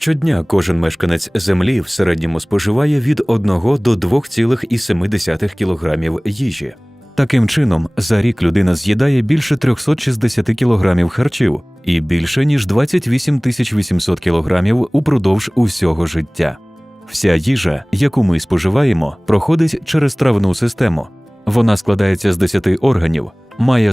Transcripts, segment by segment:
Щодня кожен мешканець землі в середньому споживає від 1 до 2,7 кг їжі. Таким чином, за рік людина з'їдає більше 360 кг харчів і більше ніж 28 800 кг упродовж усього життя. Вся їжа, яку ми споживаємо, проходить через травну систему. Вона складається з 10 органів, має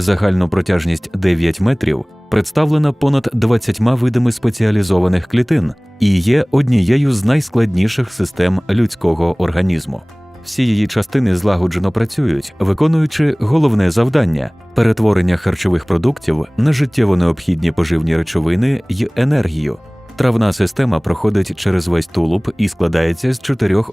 загальну протяжність 9 метрів, представлена понад 20 видами спеціалізованих клітин і є однією з найскладніших систем людського організму. Всі її частини злагоджено працюють, виконуючи головне завдання перетворення харчових продуктів на життєво необхідні поживні речовини й енергію. Травна система проходить через весь тулуб і складається з чотирьох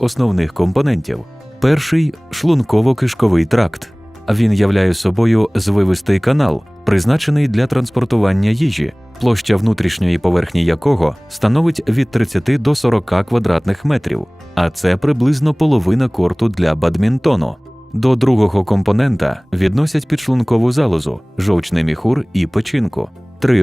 основних компонентів. Перший шлунково-кишковий тракт. Він являє собою звивистий канал, призначений для транспортування їжі, площа внутрішньої поверхні якого становить від 30 до 40 квадратних метрів, а це приблизно половина корту для бадмінтону. До другого компонента відносять підшлункову залозу, жовчний міхур і печінку три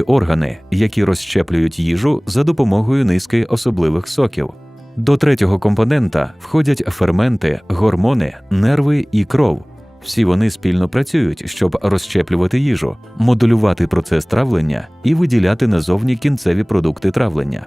органи, які розщеплюють їжу за допомогою низки особливих соків. До третього компонента входять ферменти, гормони, нерви і кров. Всі вони спільно працюють, щоб розщеплювати їжу, модулювати процес травлення і виділяти назовні кінцеві продукти травлення.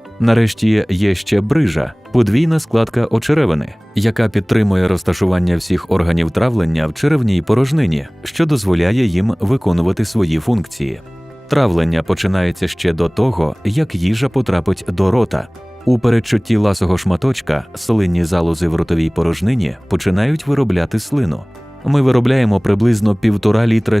Нарешті є ще брижа, подвійна складка очеревини, яка підтримує розташування всіх органів травлення в черевній порожнині, що дозволяє їм виконувати свої функції. Травлення починається ще до того, як їжа потрапить до рота. У передчутті ласого шматочка слинні залози в ротовій порожнині починають виробляти слину. Ми виробляємо приблизно півтора літра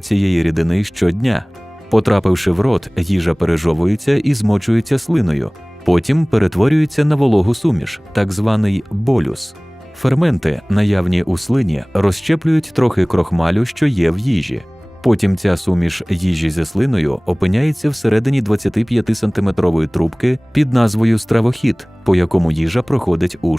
цієї рідини щодня. Потрапивши в рот, їжа пережовується і змочується слиною, потім перетворюється на вологу суміш, так званий болюс. Ферменти, наявні у слині, розщеплюють трохи крохмалю, що є в їжі. Потім ця суміш їжі зі слиною опиняється всередині 25-сантиметрової трубки під назвою стравохід, по якому їжа проходить у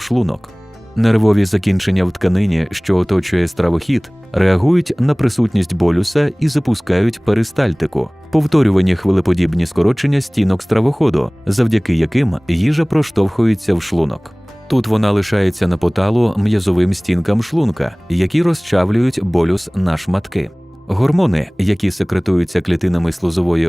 шлунок. Нервові закінчення в тканині, що оточує стравохід, реагують на присутність болюса і запускають перистальтику, повторювані хвилеподібні скорочення стінок стравоходу, завдяки яким їжа проштовхується в шлунок. Тут вона лишається на поталу м'язовим стінкам шлунка, які розчавлюють болюс на шматки. Гормони, які секретуються клітинами слузової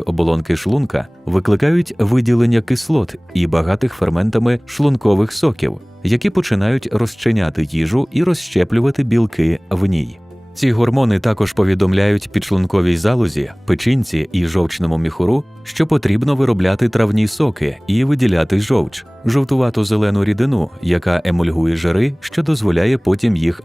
оболонки шлунка, викликають виділення кислот і багатих ферментами шлункових соків, які починають розчиняти їжу і розщеплювати білки в ній. Ці гормони також повідомляють підшлунковій залозі, печінці і жовчному міхуру, що потрібно виробляти травні соки і виділяти жовч, жовтувату зелену рідину, яка емульгує жири, що дозволяє потім їх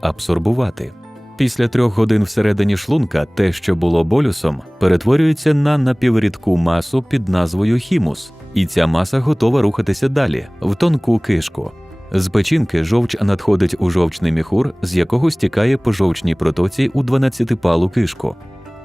абсорбувати. Після трьох годин всередині шлунка те, що було болюсом, перетворюється на напіврідку масу під назвою хімус, і ця маса готова рухатися далі в тонку кишку. З печінки жовч надходить у жовчний міхур, з якого стікає по жовчній протоці у 12-палу кишку.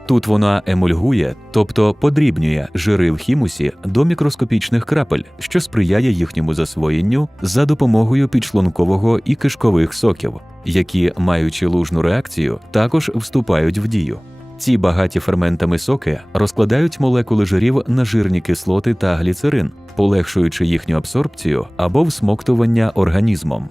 Тут вона емульгує, тобто подрібнює жири в хімусі до мікроскопічних крапель, що сприяє їхньому засвоєнню за допомогою підшлункового і кишкових соків, які, маючи лужну реакцію, також вступають в дію. Ці багаті ферментами соки розкладають молекули жирів на жирні кислоти та гліцерин, полегшуючи їхню абсорбцію або всмоктування організмом.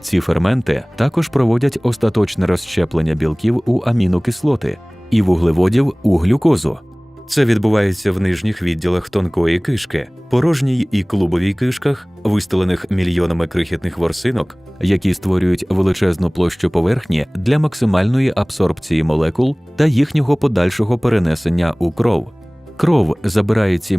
Ці ферменти також проводять остаточне розщеплення білків у амінокислоти і вуглеводів у глюкозу. Це відбувається в нижніх відділах тонкої кишки, порожній і клубовій кишках, вистелених мільйонами крихітних ворсинок, які створюють величезну площу поверхні для максимальної абсорбції молекул та їхнього подальшого перенесення у кров. Кров забирає ці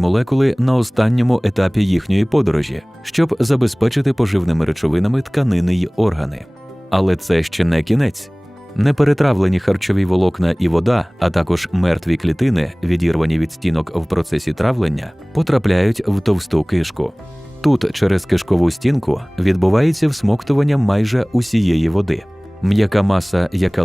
молекули на останньому етапі їхньої подорожі, щоб забезпечити поживними речовинами тканини й органи. Але це ще не кінець. Неперетравлені харчові волокна і вода, а також мертві клітини, відірвані від стінок в процесі травлення, потрапляють в товсту кишку. Тут через кишкову стінку відбувається всмоктування майже усієї води. М'яка маса, яка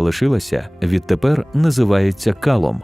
лишилася, відтепер називається калом.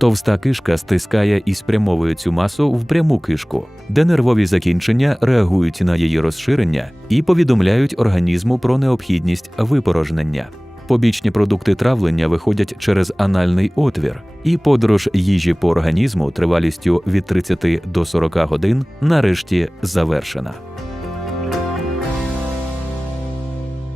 Товста кишка стискає і спрямовує цю масу в пряму кишку, де нервові закінчення реагують на її розширення і повідомляють організму про необхідність випорожнення. Побічні продукти травлення виходять через анальний отвір, і подорож їжі по організму тривалістю від 30 до 40 годин нарешті завершена.